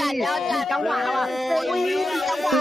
จัดยาวจัดจังหวะว่ะโอ้ยจังหวะ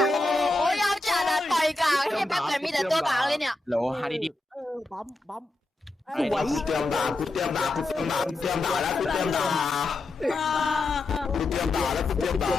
โอ้ยยาวจัดอะต่อยกลางที่แม่งเหมือนมีแต่ตัวกลางเลยเนี่ยโหลฮาร์ดดิสเออบัมบัมสวยกูเตรียมด่ากูเตรียมด่ากูเตรียมด่ากูเตรียมด่าแล้วกูเตรียมด่ากูเตรียมด่าแล้วกูเตรียมด่า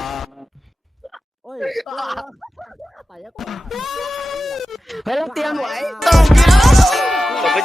โอ้ยไปแล้วเฮ้ยเราเตรียมไว้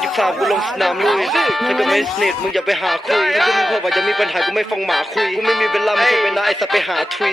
สองพันยี่สิบสามกูลงสนามลุยถ้าก็ไม่สนิทมึงอย่าไปหาคุยถ้าก็มึงพบว่าจะมีปัญหากูไม่ฟังหมาคุยกูไม่มีเวลาไม่ใช่เวลาไอ้สัตว์ไปหาทุย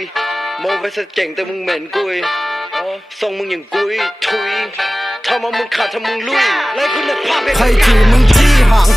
มองไปซะเจ๋งแต่มึงเหม็นกุยทรงมึงอย่างกุยทุยทำมามึงขาดทำมึงลุยไล่คุณภาพให้ใครถือมึงที่ห่าง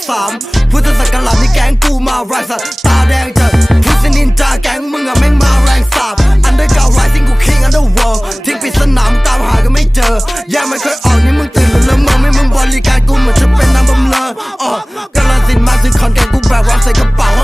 2023 พุทธศักราชนี่แก๊งกูมาไรสัตว์ตาแดงจัดพุทธนินจาแก๊งมึงอะแม่งมาแรงสาบอันเดอร์เก่าไรซิงกูคิงอันเดอร์วอลทิ้งปริศนามึงตามหาก็ไม่เจอแย่ไม่เคยอ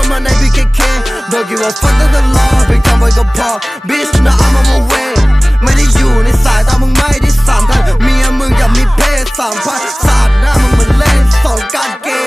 กระเป๋าเข้ามาใน BKK Don't give a fuck ตั้งแต่รอไปทำไปก็พอ Bitch now I'm on my way ไม่ได้อยู่ในสายตามึงไม่ได้สามกันเมียมึงอย่ามีเพศสามพันสาดหน้ามึงเหมือนเล่นสองการเกม